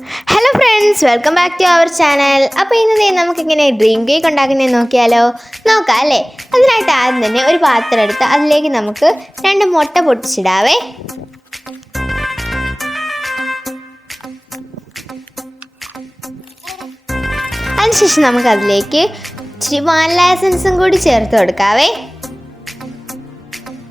Hello friends welcome back to our channel അപ്പോൾ ഇന്ന് നമുക്കിങ്ങനെ ഡ്രീം കേക്ക് ഉണ്ടാക്കുന്നത് നോക്കിയാലോ? നോക്കാം അല്ലേ അതിനായിട്ട് ആദ്യം തന്നെ ഒരു പാത്രം എടുത്ത് അതിലേക്ക് നമുക്ക് രണ്ട് മുട്ട പൊട്ടിച്ചിടാവേ. അതിനുശേഷം നമുക്ക് അതിലേക്ക് ഇച്ചിരി വാനില എസൻസും കൂടി ചേർത്ത് കൊടുക്കാവേ.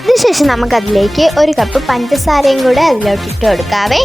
അതിനുശേഷം നമുക്ക് അതിലേക്ക് ഒരു കപ്പ് പഞ്ചസാരയും കൂടെ അതിലോട്ട് ഇട്ട് കൊടുക്കാവേ.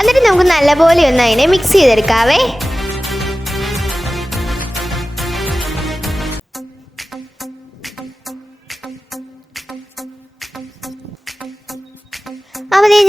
എന്നിട്ട് നമുക്ക് നല്ലപോലെ ഒന്ന് അതിനെ മിക്സ് ചെയ്തെടുക്കാവേ.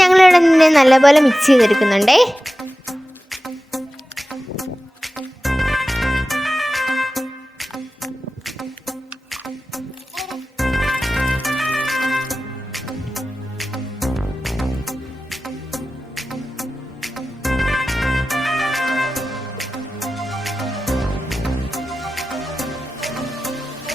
ഞങ്ങളിവിടെ നിന്ന് നല്ലപോലെ മിക്സ് ചെയ്തെടുക്കുന്നുണ്ടേ.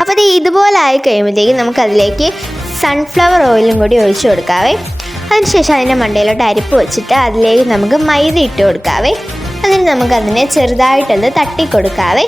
അപ്പോൾ ഇത് ഇതുപോലെ ആയി കഴിയുമ്പോഴത്തേക്കും നമുക്ക് അതിലേക്ക് സൺഫ്ലവർ ഓയിലും കൂടി ഒഴിച്ചു കൊടുക്കാവേ. അതിനുശേഷം അതിന്റെ മണ്ടയിലോട്ട് അരിപ്പ് വെച്ചിട്ട് അതിലേക്ക് നമുക്ക് മൈദ ഇട്ട് കൊടുക്കാവേ. അതിനെ ചെറുതായിട്ടൊന്ന് തട്ടി കൊടുക്കാവേ.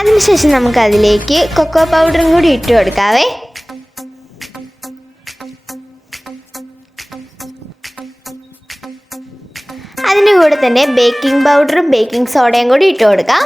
അതിനുശേഷം നമുക്ക് അതിലേക്ക് കൊക്കോ പൗഡറും കൂടി ഇട്ട് കൊടുക്കാവേ. കൂടെ തന്നെ ബേക്കിംഗ് പൗഡറും ബേക്കിംഗ് സോഡയും കൂടി ഇട്ട് കൊടുക്കാം.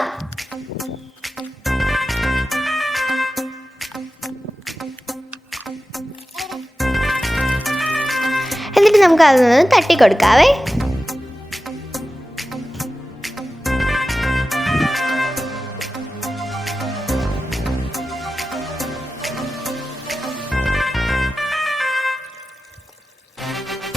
എന്നിട്ട് നമുക്ക് അതൊന്ന് തട്ടി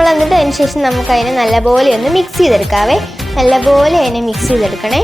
നമ്മൾ എന്നിട്ട് അതിന് ശേഷം നമുക്ക് അതിനെ നല്ലപോലെ ഒന്ന് മിക്സ് ചെയ്തെടുക്കാവേ. നല്ലപോലെ അതിനെ മിക്സ് ചെയ്തെടുക്കണേ.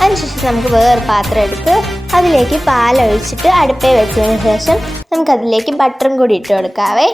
അതിനുശേഷം നമുക്ക് വേറെ പാത്രം എടുത്ത് അതിലേക്ക് പാലൊഴിച്ചിട്ട് അടുപ്പേ വെച്ചതിന് ശേഷം നമുക്കതിലേക്ക് ബട്ടറും കൂടി ഇട്ട് കൊടുക്കാവേ.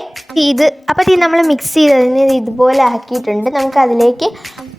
ഇത് അപ്പോൾ ഇത് നമ്മൾ മിക്സ് ചെയ്തതിന് ഇത് ഇതുപോലെ ആക്കിയിട്ടുണ്ട്. നമുക്കതിലേക്ക്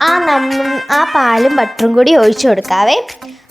ആ നമ്മ ആ പാലും ബട്ടറും കൂടി ഒഴിച്ചു കൊടുക്കാവേ.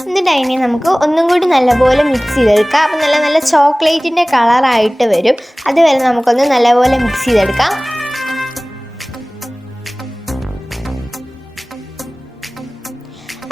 എന്നിട്ട് അതിനെ നമുക്ക് ഒന്നും കൂടി നല്ലപോലെ മിക്സ് ചെയ്തെടുക്കാം. അപ്പം നല്ല നല്ല ചോക്ലേറ്റിന്റെ കളറായിട്ട് വരും. അതുവരെ നമുക്കൊന്ന് നല്ലപോലെ മിക്സ് ചെയ്തെടുക്കാം.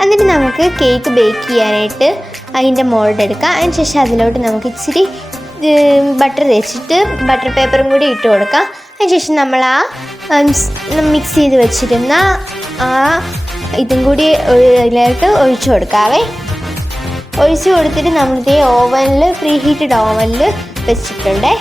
എന്നിട്ട് നമുക്ക് കേക്ക് ബേക്ക് ചെയ്യാനായിട്ട് അതിന്റെ മോൾഡ് എടുക്കാം. അതിന് ശേഷം അതിലോട്ട് നമുക്ക് ഇച്ചിരി ബട്ടർ തേച്ചിട്ട് ബട്ടർ പേപ്പറും കൂടി ഇട്ട് കൊടുക്കാം. അതിന് ശേഷം നമ്മൾ ആ മിക്സ് ചെയ്ത് വെച്ചിരുന്ന ആ ഇതും കൂടി ഇതിലേക്ക് ഒഴിച്ചു കൊടുക്കാവേ. ഒഴിച്ചു കൊടുത്തിട്ട് നമ്മളിത് ഓവനിൽ പ്രീ ഹീറ്റഡ് ഓവനിൽ വെച്ചിട്ടുണ്ടേ.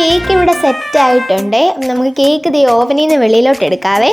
കേക്ക് ഇവിടെ സെറ്റ് ആയിട്ടുണ്ട്. നമുക്ക് കേക്ക് ഇത് ഓവനിൽ നിന്ന് വെളിയിലോട്ട് എടുക്കാവേ.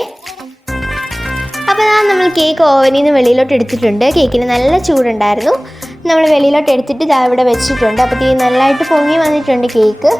അപ്പോൾ ഞാൻ നമ്മൾ കേക്ക് ഓവനിൽ നിന്ന് വെളിയിലോട്ട് എടുത്തിട്ടുണ്ട്. കേക്കിന് നല്ല ചൂടുണ്ടായിരുന്നു. നമ്മൾ വെളിയിലോട്ട് എടുത്തിട്ട് ഇതാ ഇവിടെ വെച്ചിട്ടുണ്ട്. അപ്പോൾ തീ നല്ലതായിട്ട് പൊങ്ങി വന്നിട്ടുണ്ട് കേക്ക്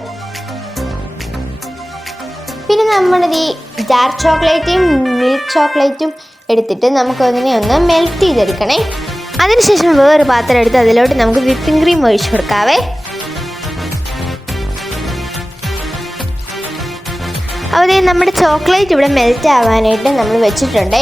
പിന്നെ നമ്മൾ ഈ ഡാർക്ക് ചോക്ലേറ്റും മിൽക്ക് ചോക്ലേറ്റും എടുത്തിട്ട് നമുക്കതിനെ ഒന്ന് മെൽറ്റ് ചെയ്തെടുക്കണേ. അതിനുശേഷം വേറൊരു പാത്രം എടുത്ത് അതിലോട്ട് നമുക്ക് വിപ്പിംഗ് ക്രീം ഒഴിച്ചു കൊടുക്കാവേ. ദേ നമ്മുടെ ചോക്ലേറ്റ് ഇവിടെ മെൽറ്റ് ആവാനായിട്ട് നമ്മൾ വെച്ചിട്ടുണ്ടേ.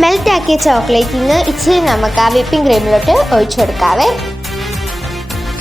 മെൽറ്റ് ആക്കിയ ചോക്ലേറ്റിൽ നിന്ന് ഇച്ചിരി നമുക്ക് ആ വിപ്പിംഗ് ക്രീമിലോട്ട് ഒഴിച്ചു കൊടുക്കാവേ.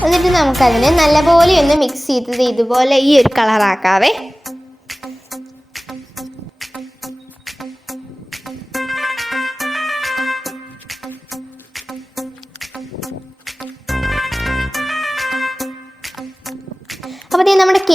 എന്നിട്ട് നമുക്കതിനെ നല്ലപോലെ ഒന്ന് മിക്സ് ചെയ്തത് ഇതുപോലെ ഈ ഒരു കളറാക്കാവേ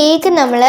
കേക്ക് നമ്മൾ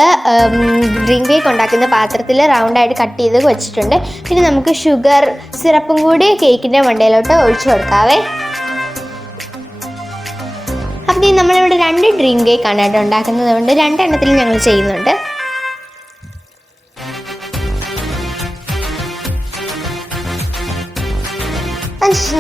ഡ്രിങ്ക് കേക്ക് ഉണ്ടാക്കുന്ന പാത്രത്തിൽ റൗണ്ടായിട്ട് കട്ട് ചെയ്ത് വെച്ചിട്ടുണ്ട്. പിന്നെ നമുക്ക് ഷുഗർ സിറപ്പും കൂടി കേക്കിന്റെ മണ്ടയിലോട്ട് ഒഴിച്ചു കൊടുക്കാവേ. അപ്പം ഈ നമ്മളിവിടെ രണ്ട് ഡ്രിങ്ക് കേക്കാണ് കേട്ടോ ഉണ്ടാക്കുന്നത്. കൊണ്ട് രണ്ടെണ്ണത്തിൽ ഞങ്ങൾ ചെയ്യുന്നുണ്ട്.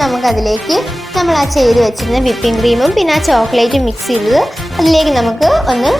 നമുക്കതിലേക്ക് നമ്മൾ ആ ചെയ്ത് വെച്ചിരുന്ന വിപ്പിംഗ് ക്രീമും പിന്നെ ആ ചോക്ലേറ്റും മിക്സ് ചെയ്തത് അതിലേക്ക് നമുക്ക് ഒന്ന്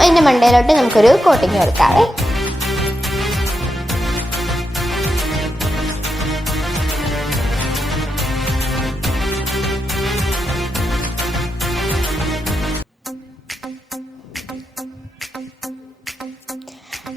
അതിന്റെ മണ്ടയിലോട്ട് നമുക്കൊരു കോട്ടിങ് കൊടുക്കാവേ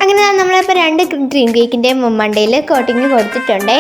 അങ്ങനെ നമ്മളിപ്പോൾ രണ്ട് ഡ്രീം കേക്കിന്റെ മണ്ടയിൽ കോട്ടിങ് കൊടുത്തിട്ടുണ്ടേ.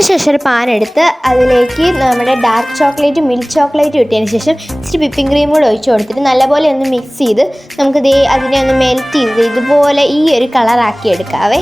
അതിനുശേഷം ഒരു പാൻ എടുത്ത് അതിലേക്ക് നമ്മുടെ ഡാർക്ക് ചോക്ലേറ്റ് മിൽക്ക് ചോക്ലേറ്റ് ഇട്ടതിന് ശേഷം ഇച്ചിരി വിപ്പിംഗ് ക്രീം കൂടെ ഒഴിച്ച് കൊടുത്തിട്ട് നല്ലപോലെ ഒന്ന് മിക്സ് ചെയ്ത് നമുക്ക് ദേ അതിനെ ഒന്ന് മെൽറ്റ് ചെയ്ത് ഇതുപോലെ ഈ ഒരു കളറാക്കി എടുക്കാവേ.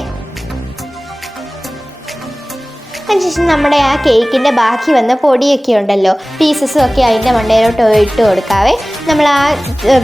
അതിനുശേഷം നമ്മുടെ ആ കേക്കിന്റെ ബാക്കി വന്ന പൊടിയൊക്കെ ഉണ്ടല്ലോ പീസസും ഒക്കെ അതിന്റെ മണ്ടയിലോട്ട് ഇട്ട് കൊടുക്കാവേ. നമ്മൾ ആ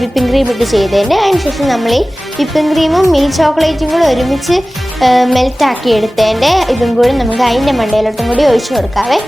വിപ്പിംഗ് ക്രീം ഇട്ട് ചെയ്തതിന്റെ അതിനുശേഷം നമ്മൾ ഈ വിപ്പിംഗ് ക്രീമും മിൽക്ക് ചോക്ലേറ്റും കൂടെ ഒരുമിച്ച് മെൽറ്റാക്കി എടുത്തതിന്റെ ഇതും കൂടി നമുക്ക് അതിന്റെ മണ്ടയിലോട്ടും കൂടി ഒഴിച്ചു കൊടുക്കാവേ.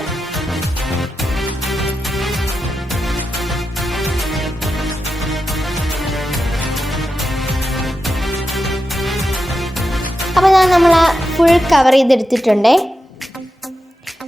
അപ്പോൾ ഞാൻ നമ്മൾ ആ ഫുൾ കവർ ചെയ്തെടുത്തിട്ടുണ്ടേ.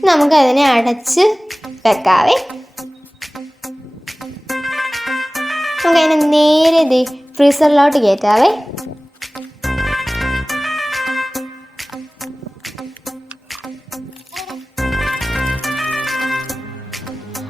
നമുക്കതിനെ അടച്ച് വെക്കാവേ. നമുക്കതിനെ നേരെ ഫ്രീസറിലോട്ട് കയറ്റാവേ.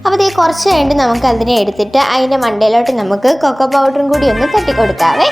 അപ്പോൾ ഇത് കുറച്ച് കഴിഞ്ഞിട്ട് നമുക്ക് അതിനെ എടുത്തിട്ട് അതിന്റെ മണ്ടയിലോട്ട് നമുക്ക് കൊക്കോ പൗഡറും കൂടി ഒന്ന് തട്ടി കൊടുക്കാവേ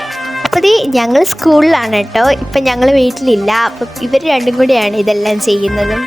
അപ്പോൾ ഇത് ഞങ്ങൾ സ്കൂളിലാണ് കേട്ടോ ഇപ്പം ഞങ്ങൾ വീട്ടിലില്ല. അപ്പം ഇവർ രണ്ടും കൂടിയാണ് ഇതെല്ലാം ചെയ്യുന്നതും.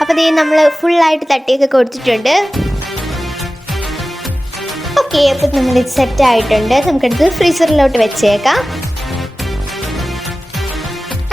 അപ്പോൾ ഇത് നമ്മൾ ഫുള്ളായിട്ട് തട്ടിയൊക്കെ കൊടുത്തിട്ടുണ്ട്. ഓക്കെ അപ്പം നമ്മൾ സെറ്റ് ആയിട്ടുണ്ട്. നമുക്കെടുത്ത് ഫ്രീസറിലോട്ട് വെച്ചേക്കാം.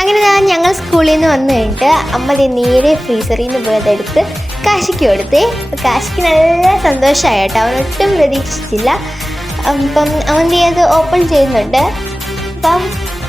അങ്ങനെ ഞങ്ങൾ സ്കൂളിൽ നിന്ന് വന്നു കഴിഞ്ഞിട്ട് അമ്മ നേരെ ഫ്രീസറിൽ നിന്ന് പോയി അതെടുത്ത് കാശിക്ക് കൊടുത്തേ. കാശിക്ക് നല്ല സന്തോഷമായി കേട്ടോ. അവൻ ഒട്ടും പ്രതീക്ഷിച്ചില്ല. അപ്പം അവൻ അത് ഓപ്പൺ ചെയ്യുന്നുണ്ട്. അപ്പം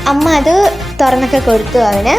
അമ്മ അത് തുറന്നൊക്കെ കൊടുത്തു അവന്.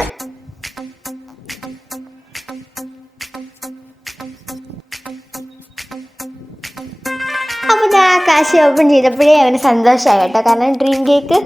അപ്പോൾ ഞാൻ ആ കാശി ഓപ്പൺ ചെയ്തപ്പോഴേ അവന് സന്തോഷമായി കേട്ടോ. കാരണം ഡ്രീം കേക്ക്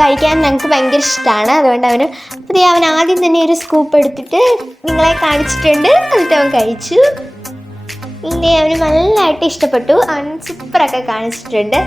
കഴിക്കാൻ ഞങ്ങൾക്ക് ഭയങ്കര ഇഷ്ടമാണ് അതുകൊണ്ട് അവന് അപ്പോൾ അവൻ ആദ്യം തന്നെ ഒരു സ്കൂപ്പ് എടുത്തിട്ട് നിങ്ങളെ കാണിച്ചിട്ടുണ്ട്. എന്നിട്ട് അവൻ കഴിച്ചു. പിന്നെ അവന് നല്ലതായിട്ട് ഇഷ്ടപ്പെട്ടു. അവൻ സൂപ്പറൊക്കെ കാണിച്ചിട്ടുണ്ട്.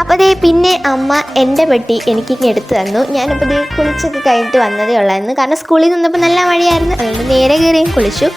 അപ്പോൾ അതേ പിന്നെ അമ്മ എന്റെ പെട്ടി എനിക്ക് ഇങ്ങ് എടുത്തു തന്നു. ഞാനിപ്പോൾ ഇത് കുളിച്ചൊക്കെ കഴിഞ്ഞിട്ട് വന്നതേ ഉള്ളായിരുന്നു. കാരണം സ്കൂളിൽ നിന്നപ്പോൾ നല്ല മഴയായിരുന്നു. അതുകൊണ്ട് നേരെ കയറിയും കുളിച്ചു.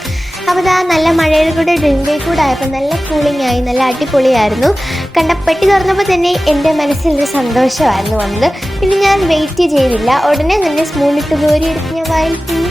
അപ്പോൾ ആ നല്ല മഴയിൽ കൂടെ ഡ്രിങ്ക് കൂടെ ആയപ്പോൾ നല്ല കൂളിംഗ് ആയി നല്ല അടിപൊളിയായിരുന്നു. കണ്ട പെട്ടി തുറന്നപ്പോൾ തന്നെ എന്റെ മനസ്സിലൊരു സന്തോഷമായിരുന്നു വന്നത്. പിന്നെ ഞാൻ വെയിറ്റ് ചെയ്തില്ല. ഉടനെ തന്നെ സ്പൂണിട്ട് കോരി എടുത്ത് ഞാൻ വായിക്കും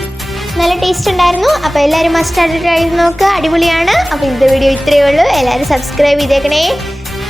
നല്ല ടേസ്റ്റ് ഉണ്ടായിരുന്നു. അപ്പോൾ എല്ലാവരും മസ്റ്റ് ആയിട്ട് ട്രൈ നോക്കുക അടിപൊളിയാണ്. അപ്പോൾ ഇന്നത്തെ വീഡിയോ ഇത്രയേ ഉള്ളൂ. എല്ലാവരും സബ്സ്ക്രൈബ് ചെയ്തേക്കണേ.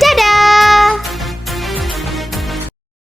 ടാറ്റാ